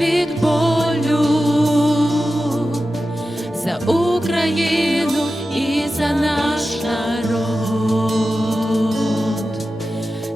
від болю за Україну і за наш народ.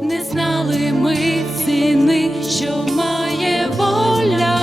Не знали ми ціни, що має воля.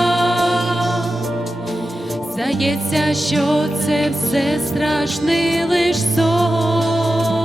Здається, що це все страшний лиш сон.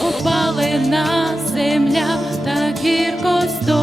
Опалена земля так гірко стогне,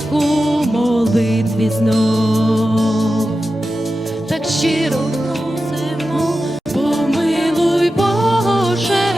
колінах у молитві знов. Так щиро просимо, помилуй Боже,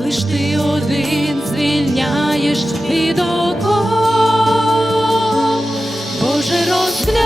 лиш ти один звільняєш від оков. Боже, розглянь,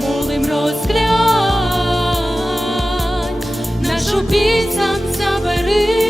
молим розглянь, нашу пісню забери,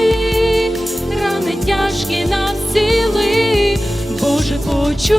тяжкі нам зціли, Боже, почуй,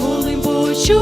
молим почуй,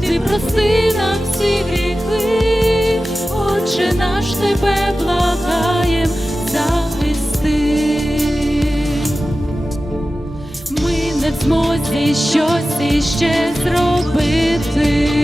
ти прости нам всі гріхи, Отче наш тебе благаєм захисти. Ми не в змозі щось іще зробити.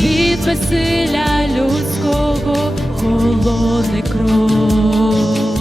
Від весилля людського холоне кров.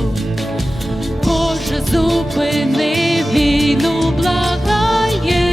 Боже, зупини війну, благає,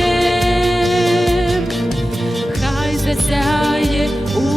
хай засяє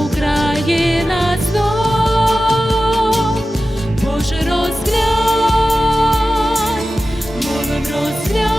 Україна знов. Боже, розглянь, молим розглянь,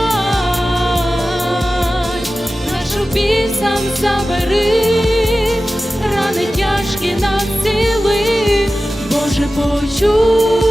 нашу пісам забери, почуй,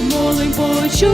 молим почуй,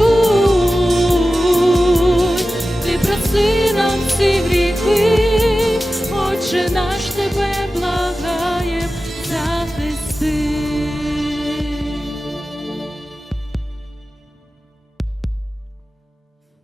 ти проси нам всі гріхи, Отче наш тебе благає, захисти.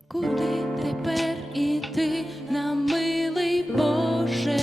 Куди тепер іти нам, милий Боже?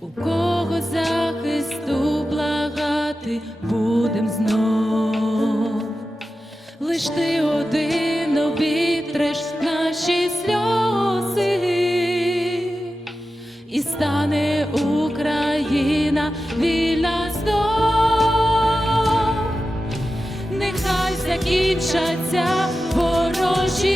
У кого захисту будем знов? Лиш ти один обітреш наші сльози, і стане Україна вільна знов нехай закінчаться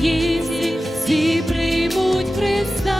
українці всі приймуть Христа.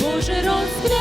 Боже, розглянь,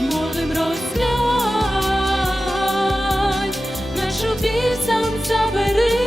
молим розглянь, нашу пісам забери,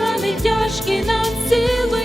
рани тяжкі нам сили,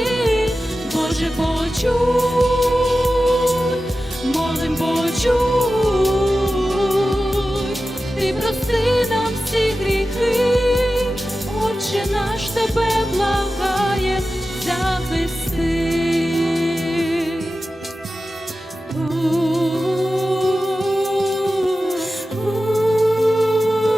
Боже, почуй.